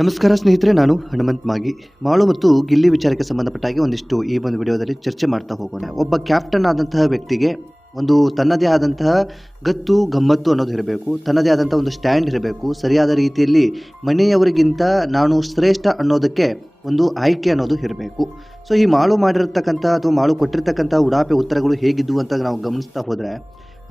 ನಮಸ್ಕಾರ ಸ್ನೇಹಿತರೆ, ನಾನು ಹನುಮಂತ್ ಮಾಗಿ. ಮಾಳು ಮತ್ತು ಗಿಲ್ಲಿ ವಿಚಾರಕ್ಕೆ ಸಂಬಂಧಪಟ್ಟ ಹಾಗೆ ಒಂದಿಷ್ಟು ಈ ಒಂದು ವಿಡಿಯೋದಲ್ಲಿ ಚರ್ಚೆ ಮಾಡ್ತಾ ಹೋಗೋಣ. ಒಬ್ಬ ಕ್ಯಾಪ್ಟನ್ ಆದಂತಹ ವ್ಯಕ್ತಿಗೆ ಒಂದು ತನ್ನದೇ ಆದಂತಹ ಗತ್ತು, ಗಮ್ಮತ್ತು ಅನ್ನೋದು ಇರಬೇಕು. ತನ್ನದೇ ಆದಂಥ ಒಂದು ಸ್ಟ್ಯಾಂಡ್ ಇರಬೇಕು. ಸರಿಯಾದ ರೀತಿಯಲ್ಲಿ ಮನೆಯವರಿಗಿಂತ ನಾನು ಶ್ರೇಷ್ಠ ಅನ್ನೋದಕ್ಕೆ ಒಂದು ಆಯ್ಕೆ ಅನ್ನೋದು ಇರಬೇಕು. ಸೊ, ಈ ಮಾಳು ಮಾಡಿರತಕ್ಕಂಥ ಅಥವಾ ಮಾಳು ಕೊಟ್ಟಿರ್ತಕ್ಕಂಥ ಉಡಾಪೆ ಉತ್ತರಗಳು ಹೇಗಿದ್ದವು ಅಂತ ನಾವು ಗಮನಿಸ್ತಾ ಹೋದರೆ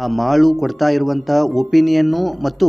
ಆ ಮಾಳು ಕೊಡ್ತಾ ಇರುವಂಥ ಒಪಿನಿಯನ್ನು ಮತ್ತು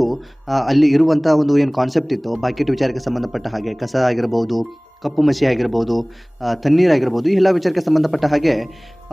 ಅಲ್ಲಿ ಇರುವಂಥ ಒಂದು ಏನು ಕಾನ್ಸೆಪ್ಟ್ ಇತ್ತು, ಬಾಕೆಟ್ ವಿಚಾರಕ್ಕೆ ಸಂಬಂಧಪಟ್ಟ ಹಾಗೆ, ಕಸ ಆಗಿರ್ಬೋದು, ಕಪ್ಪು ಮಸಿ ಆಗಿರ್ಬೋದು ತಣ್ಣೀರಾಗಿರ್ಬೋದು ತಣ್ಣೀರು ಈ ಎಲ್ಲ ವಿಚಾರಕ್ಕೆ ಸಂಬಂಧಪಟ್ಟ ಹಾಗೆ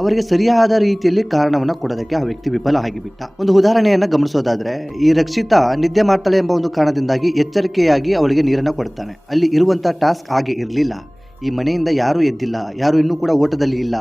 ಅವರಿಗೆ ಸರಿಯಾದ ರೀತಿಯಲ್ಲಿ ಕಾರಣವನ್ನು ಕೊಡೋದಕ್ಕೆ ಆ ವ್ಯಕ್ತಿ ವಿಫಲ ಆಗಿಬಿಟ್ಟ. ಒಂದು ಉದಾಹರಣೆಯನ್ನು ಗಮನಿಸೋದಾದ್ರೆ, ಈ ರಕ್ಷಿತಾ ನಿದ್ದೆ ಮಾಡ್ತಾಳೆ ಎಂಬ ಒಂದು ಕಾರಣದಿಂದಾಗಿ ಎಚ್ಚರಿಕೆಯಾಗಿ ಅವಳಿಗೆ ನೀರನ್ನು ಕೊಡ್ತಾನೆ. ಅಲ್ಲಿ ಇರುವಂಥ ಟಾಸ್ಕ್ ಹಾಗೆ ಇರಲಿಲ್ಲ. ಈ ಮನೆಯಿಂದ ಯಾರೂ ಎದ್ದಿಲ್ಲ, ಯಾರು ಇನ್ನೂ ಕೂಡ ಓಟದಲ್ಲಿ ಇಲ್ಲ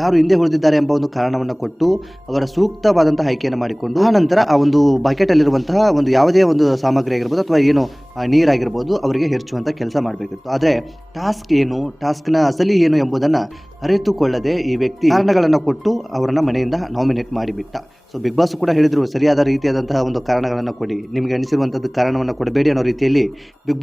ಯಾರು ಹಿಂದೆ ಉಳಿದಿದ್ದಾರೆ ಎಂಬ ಒಂದು ಕಾರಣವನ್ನು ಕೊಟ್ಟು ಅವರ ಸೂಕ್ತವಾದಂತಹ ಆಯ್ಕೆಯನ್ನು ಮಾಡಿಕೊಂಡು, ಆ ನಂತರ ಆ ಒಂದು ಬಕೆಟಲ್ಲಿರುವಂತಹ ಒಂದು ಯಾವುದೇ ಒಂದು ಸಾಮಗ್ರಿ ಆಗಿರ್ಬೋದು ಅಥವಾ ಏನು ನೀರಾಗಿರ್ಬೋದು ಅವರಿಗೆ ಹೆಚ್ಚುವಂಥ ಕೆಲಸ ಮಾಡಬೇಕಿತ್ತು. ಆದರೆ ಟಾಸ್ಕ್ ಏನು ಟಾಸ್ಕ್ನ ಅಸಲಿ ಏನು ಎಂಬುದನ್ನು ಅರಿತುಕೊಳ್ಳದೆ ಈ ವ್ಯಕ್ತಿ ಕಾರಣಗಳನ್ನು ಕೊಟ್ಟು ಅವರನ್ನು ಮನೆಯಿಂದ ನಾಮಿನೇಟ್ ಮಾಡಿಬಿಟ್ಟ. ಸೊ ಬಿಗ್ ಬಾಸ್ ಕೂಡ ಹೇಳಿದ್ರು, ಸರಿಯಾದ ರೀತಿಯಾದಂತಹ ಒಂದು ಕಾರಣಗಳನ್ನು ಕೊಡಿ. ನಿಮಗೆ ಅನಿಸಿರುವಂಥದ್ದು ಕಾರಣವನ್ನು ಕೊಡಬೇಡಿ ಅನ್ನೋ ರೀತಿಯಲ್ಲಿ ಬಿಗ್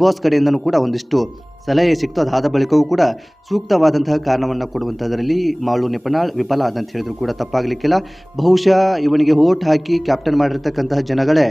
ಬಾಸ್ ಕಡೆಯಿಂದನೂ ಕೂಡ ಒಂದಿಷ್ಟು ಸಲಹೆ ಸಿಕ್ತು. ಅದಾದ ಬಳಿಕವೂ ಕೂಡ ಸೂಕ್ತವಾದಂತಹ ಕಾರಣವನ್ನು ಕೊಡುವಂಥದ್ರಲ್ಲಿ ಮಾಳು ನಿಪುಣಾಳ್ ವಿಫಲ ಆದಂತ ಹೇಳಿದ್ರು ಕೂಡ ತಪ್ಪಾಗಲಿಕ್ಕಿಲ್ಲ. ಬಹುಶಃ ಇವನಿಗೆ ಓಟ್ ಹಾಕಿ ಕ್ಯಾಪ್ಟನ್ ಮಾಡಿರ್ತಕ್ಕಂತಹ ಜನಗಳೇ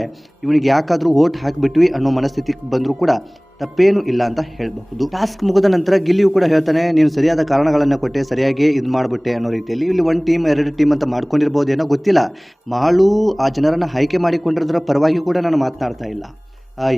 ಇವನಿಗೆ ಯಾಕಾದರೂ ಓಟ್ ಹಾಕಿಬಿಟ್ವಿ ಅನ್ನೋ ಮನಸ್ಥಿತಿಗೆ ಬಂದರೂ ಕೂಡ ತಪ್ಪೇನು ಇಲ್ಲ ಅಂತ ಹೇಳಬಹುದು. ಟಾಸ್ಕ್ ಮುಗಿದ ನಂತರ ಗಿಲ್ಲಿಯು ಕೂಡ ಹೇಳ್ತಾನೆ, ನೀನು ಸರಿಯಾದ ಕಾರಣಗಳನ್ನು ಕೊಟ್ಟೆ ಸರಿಯಾಗಿ ಇದು ಮಾಡಿಬಿಟ್ಟೆ ಅನ್ನೋ ರೀತಿಯಲ್ಲಿ. ಇಲ್ಲಿ ಒಂದು ಟೀಮ್ ಎರಡು ಟೀಮ್ ಅಂತ ಮಾಡ್ಕೊಂಡಿರ್ಬೋದೇನೋ ಗೊತ್ತಿಲ್ಲ. ಮಾಳು ಆ ಜನರನ್ನು ಆಯ್ಕೆ ಮಾಡಿಕೊಂಡಿರೋದ್ರ ಪರವಾಗಿ ಕೂಡ ನಾನು ಮಾತನಾಡ್ತಾ ಇಲ್ಲ.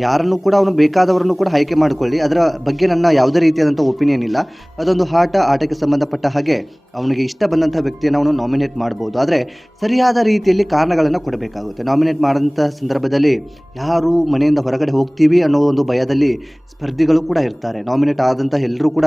ಯಾರನ್ನು ಕೂಡ ಅವನು ಬೇಕಾದವರನ್ನು ಕೂಡ ಆಯ್ಕೆ ಮಾಡಿಕೊಳ್ಳಿ. ಅದರ ಬಗ್ಗೆ ನನ್ನ ಯಾವುದೇ ರೀತಿಯಾದಂಥ ಒಪಿನಿಯನ್ ಇಲ್ಲ. ಅದೊಂದು ಆಟ ಆಟಕ್ಕೆ ಸಂಬಂಧಪಟ್ಟ ಹಾಗೆ ಅವನಿಗೆ ಇಷ್ಟ ಬಂದಂಥ ವ್ಯಕ್ತಿಯನ್ನು ಅವನು ನಾಮಿನೇಟ್ ಮಾಡ್ಬೋದು. ಆದರೆ ಸರಿಯಾದ ರೀತಿಯಲ್ಲಿ ಕಾರಣಗಳನ್ನು ಕೊಡಬೇಕಾಗುತ್ತೆ. ನಾಮಿನೇಟ್ ಮಾಡಿದಂಥ ಸಂದರ್ಭದಲ್ಲಿ ಯಾರು ಮನೆಯಿಂದ ಹೊರಗಡೆ ಹೋಗ್ತೀವಿ ಅನ್ನೋ ಒಂದು ಭಯದಲ್ಲಿ ಸ್ಪರ್ಧಿಗಳು ಕೂಡ ಇರ್ತಾರೆ. ನಾಮಿನೇಟ್ ಆದಂಥ ಎಲ್ಲರೂ ಕೂಡ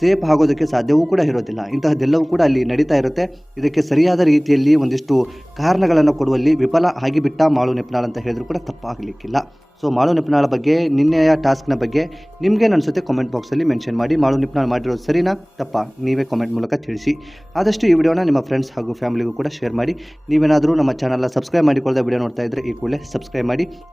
ಸೇಫ್ ಆಗೋದಕ್ಕೆ ಸಾಧ್ಯವೂ ಕೂಡ ಇರೋದಿಲ್ಲ. ಇಂತಹದ್ದೆಲ್ಲವೂ ಕೂಡ ಅಲ್ಲಿ ನಡೀತಾ ಇರುತ್ತೆ. ಇದಕ್ಕೆ ಸರಿಯಾದ ರೀತಿಯಲ್ಲಿ ಒಂದಿಷ್ಟು ಕಾರಣಗಳನ್ನು ಕೊಡುವಲ್ಲಿ ವಿಫಲ ಆಗಿಬಿಟ್ಟ ಮಾಳು ನೆಪನಾಳ್ ಅಂತ ಹೇಳಿದ್ರು ಕೂಡ ತಪ್ಪಾಗಲಿಕ್ಕಿಲ್ಲ. ಸೊ ಮಾಳು ನೆಪ್ನಾಳ ಬಗ್ಗೆ ನಿನ್ನೆಯ ಟಾಸ್ಕ್ನ ಬಗ್ಗೆ ನಿಮಗೆ ಅನಿಸುತ್ತೆ ಕಾಮೆಂಟ್ ಬಾಕ್ಸಲ್ಲಿ ಮೆನ್ಷನ್ ಮಾಡಿ. ಮಾಳು ನಿಪ್ನಾಳ್ ಮಾಡಿರೋದು ಸರಿನಾ? ತಪ್ಪಾ? ನೀವೇ ಕಾಮೆಂಟ್ ಮೂಲಕ ತಿಳಿಸಿ. ಆದಷ್ಟು ಈ ವಿಡಿಯೋನ ನಿಮ್ಮ ಫ್ರೆಂಡ್ಸ್ ಹಾಗೂ ಫ್ಯಾಮಿಲಿಗೂ ಕೂಡ ಶೇರ್ ಮಾಡಿ. ನೀವೇನಾದರೂ ನಮ್ಮ ಚಾನಲ್ನ ಸಬ್ಸ್ಕ್ರೈಬ್ ಮಾಡಿಕೊಳ್ಳದೆ ವಿಡಿಯೋ ನೋಡ್ತಾ ಇದ್ರೆ ಈ ಕೂಡಲೇ ಸಬ್ಸ್ಕ್ರೈಬ್ ಮಾಡಿ.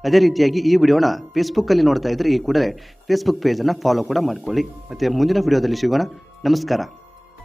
ಅದೇ ರೀತಿಯಾಗಿ ಈ ವಿಡಿಯೋನ ಫೇಸ್ಬುಕ್ಕಲ್ಲಿ ನೋಡ್ತಾ ಇದ್ದರೆ ಈ ಕೂಡಲೇ ಫೇಸ್ಬುಕ್ ಪೇಜನ್ನು ಫಾಲೋ ಕೂಡ ಮಾಡಿಕೊಳ್ಳಿ. ಮತ್ತು ಮುಂದಿನ ವಿಡಿಯೋದಲ್ಲಿ ಸಿಗೋಣ. ನಮಸ್ಕಾರ.